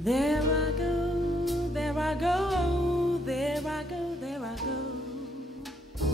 There I go, there I go, there I go, there I go.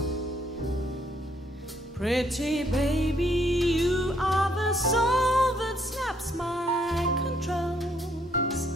Pretty baby, you are the soul that snaps my controls.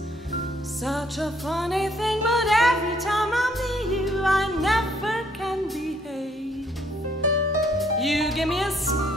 Such a funny thing, but every time I'm near you, I never can behave. You give me a smile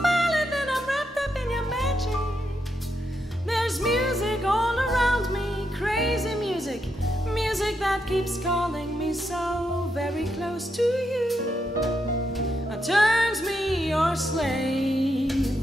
music that keeps calling me so very close to you. It turns me your slave.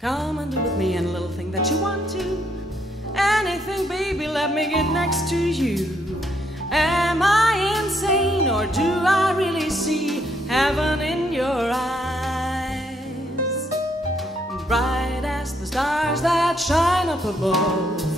Come and do with me any little thing that you want to. Anything, baby, let me get next to you. Am I insane or do I really see heaven in your eyes? Bright as the stars that shine up above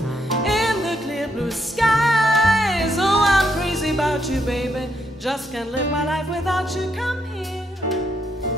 clear blue skies. Oh, I'm crazy about you, baby. Just can't live my life without you. Come here.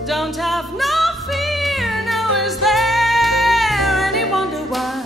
Don't have no fear. No, is there any wonder why?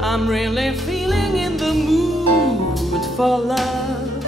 I'm really feeling in the mood for love.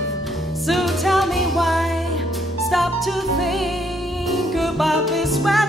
So tell me why. Stop to think about this weather,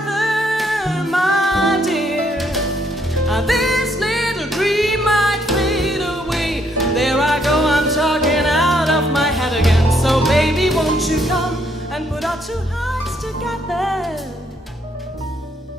two hearts together?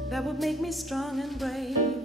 That would make me strong and brave.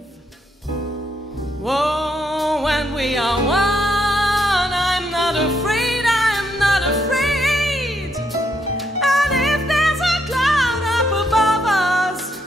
Whoa, when we are one, I'm not afraid, I'm not afraid. And if there's a cloud up above us,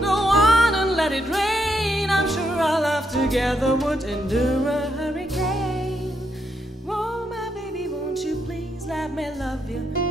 go on and let it rain. I'm sure our love together would endure a hurricane. Whoa, my baby, won't you please let me love you?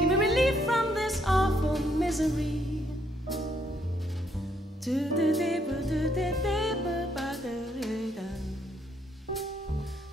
Misery.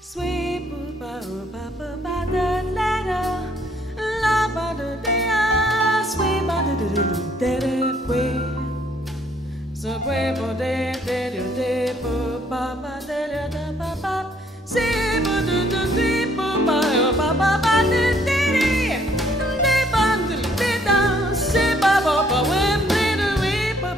Sweet ba ba ba ba da da da la ba da da sweet ba da da da da da da po de de de de po ba ba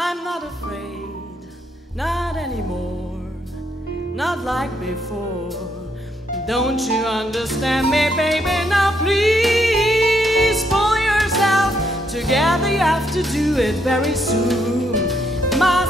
I'm not afraid, not anymore, not like before. Don't you understand me, baby? Now please pull yourself together, you have to do it very soon. My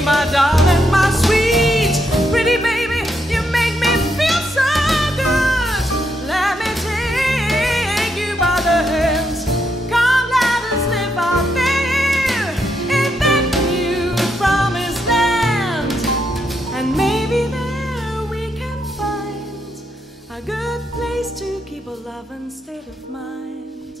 loving state of mind.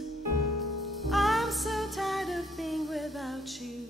I'm so tired of being without you.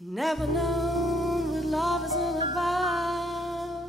Never known what love is all about.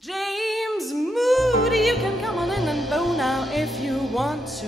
James Moody, you can come on in and blow now if you want to.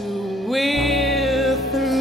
We're through.